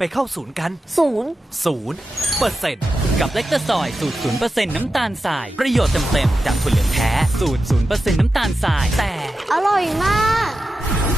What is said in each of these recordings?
ไปเข้าศูนย์กัน ศูนย์ศูนย์เปอร์เซ็นต์กับเล็กตะซอยสูตร0%น้ำตาลทราย ประโยชน์เต็มๆจากถั่วเหลืองแท้สูตร0%น้ำตาลทราย แต่ อร่อยมาก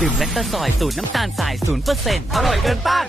ดื่มเล็กตะซอยสูตรน้ำตาลทราย0%อร่อยเกินต้าน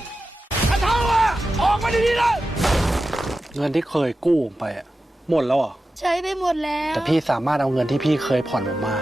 เงินที่เคยกู้ผมไปอะหมดแล้วเหรอใช้ไปหมดแล้ว แต่พี่สามารถเอาเงินที่พี่เคยผ่อนผมมา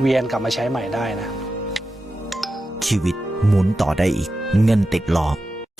เวียนกลับมาใช้ใหม่ได้นะ ชีวิตหมุนต่อได้อีก เงินติดล้อ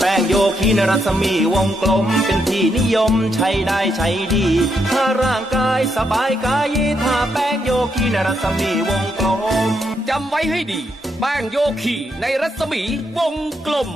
แป้งโยคีในรัศมีวงกลมเป็นที่นิยมใช้ได้ใช้ดี ถ้าร่างกายสบายกายถ้าแป้งโยคีในรัศมีวงกลมจำไว้ให้ดี แป้งโยคีในรัศมีวงกลม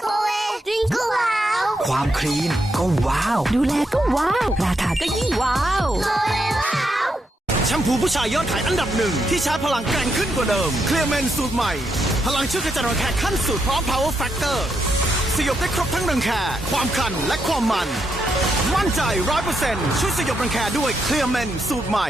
โคเวดริงก็ว้าว ความคลีนก็ว้าว ดูแลก็ว้าว ราคาก็ยิ่งว้าวโคเวว้าวแชมพูผู้ชายยอดขายอันดับหนึ่งที่ชาร์จพลังแกร่งขึ้นกว่าเดิม เคลียร์แมนสูตรใหม่ พลังช่วยกระจายรังแคขั้นสุดพร้อม power factor สยบได้ครบทั้งรังแคความคันและความมัน มั่นใจร้อยเปอร์เซ็นต์ช่วยสยบรังแคด้วยเคลียร์แมนสูตรใหม่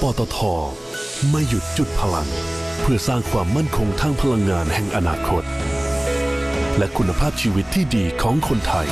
ปตทไม่หยุดจุดพลัง เพื่อสร้างความมั่นคงทางพลังงานแห่งอนาคต และคุณภาพชีวิตที่ดีของคนไทย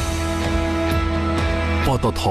ปตท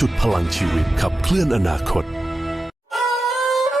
จุดพลังชีวิตขับเคลื่อนอนาคต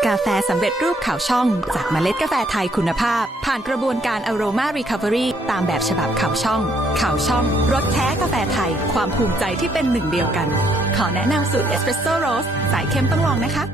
กาแฟสำเร็จรูปขาวช่อง จากเมล็ดกาแฟไทยคุณภาพ ผ่านกระบวนการ Aroma Recovery ตามแบบฉบับขาวช่องขาวช่องรสแท้กาแฟไทย ความภูมิใจที่เป็นหนึ่งเดียวกัน ขอแนะนำสูตรเอสเปรสโซ่โรสสายเข้มต้องลองนะคะ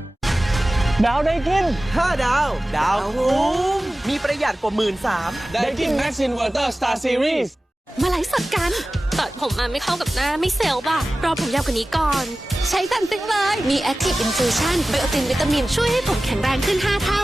ดาวได้กิน 5 ดาว ดาวคุ้มมีประหยัดกว่าหมื่นสามได้กินแม็กซินวอเตอร์สตาร์ซีรีส์มาไลฟ์สดกัน ตัดผมมาไม่เข้ากับหน้าไม่เซลล์ป่ะ รอผมยาวกว่านี้ก่อน ใช้ตันติ๊กเลย มี Active Infusion ไบโอตินวิตามินช่วยให้ผมแข็งแรงขึ้น 5 เท่า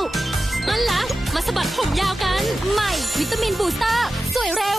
นั่นละมาสะบัดผมยาวกัน ใหม่ วิตามินบูสเตอร์ สวยเร็ว